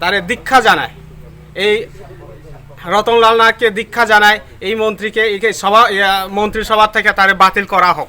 তারে দীক্ষা জানায়। এই রতনলাল নাথকে দীক্ষা জানায় এই মন্ত্রীকে একে সভা মন্ত্রিসভা থেকে তারে বাতিল করা হোক।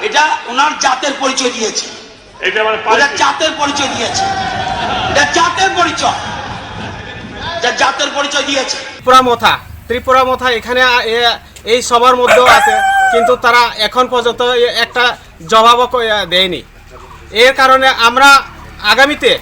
এটা ওনার জাতের পরিচয় দিয়েছে। এটা মানে জাতের পরিচয় দিয়েছে। এটা জাতের পরিচয়। জাতের পরিচয় দিয়েছে। ত্রিপুরা মথা ত্রিপুরা মথা এখানে এ- এই সবার মধ্যেও আছে কিন্তু তারা এখন পর্যন্ত একটা জবাবও দেয়নি। এর কারণে আমরা আগামীতে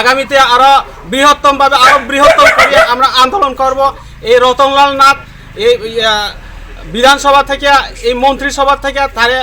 আগামীতে আরও বৃহত্তমভাবে আরও বৃহত্তম করে আমরা আন্দোলন করব। এই রতনলাল নাথ, এই বিধানসভা থেকে, এই মন্ত্রিসভা থেকে তারে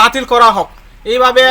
বাতিল করা হোক। এইভাবে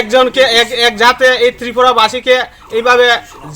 একজনকে, এক এক জাতে, এই ত্রিপুরাবাসীকে এইভাবে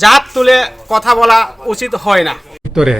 জাত তুলে কথা বলা উচিত হয় না। উত্তরে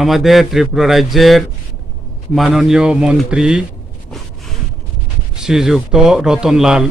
আমাদের ত্রিপুরা রাজ্যের মাননীয় মন্ত্রী শ্রীযুক্ত রতনলাল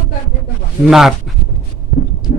নাথ।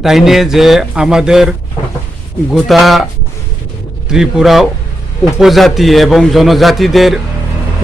তাই নিয়ে যে আমাদের গোটা ত্রিপুরা উপজাতি এবং জনজাতিদের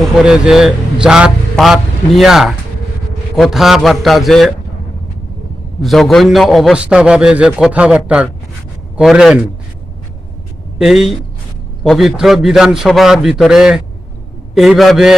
উপরে যে জাত, পাত নিয়া কথাবার্তা, যে জঘন্য অবস্থাভাবে যে কথাবার্তা করেন, এই পবিত্র বিধানসভার ভিতরে এইভাবে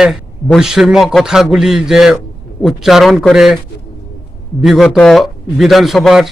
বৈষম্য কথাগুলি যে উচ্চারণ করে বিগত বিধানসভার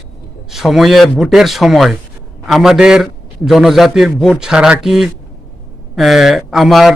সময়ে, ভোটের সময় আমাদের জনজাতির ভোট ছাড়া কি আমার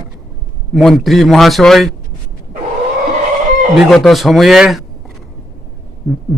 মন্ত্রী মহাশয় বিগত সময়ে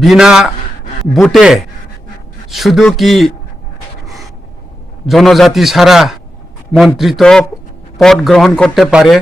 বিনা ভোটে শুধু কি জনজাতি ছাড়া মন্ত্রিত্ব পদ গ্রহণ করতে পারে,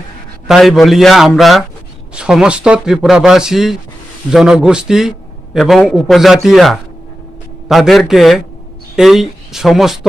তাই বলিয়া আমরা সমস্ত ত্রিপুরাবাসী, জনগোষ্ঠী এবং উপজাতিরা তাদেরকে এই সমস্ত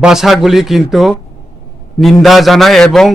ভাষাগুলি কিন্তু নিন্দা জানায় এবং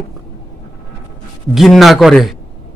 ঘৃণা করে।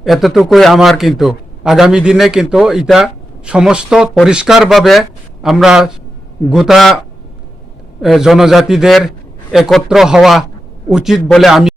এতটুকুই আমার কিন্তু। আগামী দিনে কিন্তু এটা সমস্ত পরিষ্কারভাবে আমরা গোটা জনজাতিদের একত্র হওয়া উচিত বলে আমি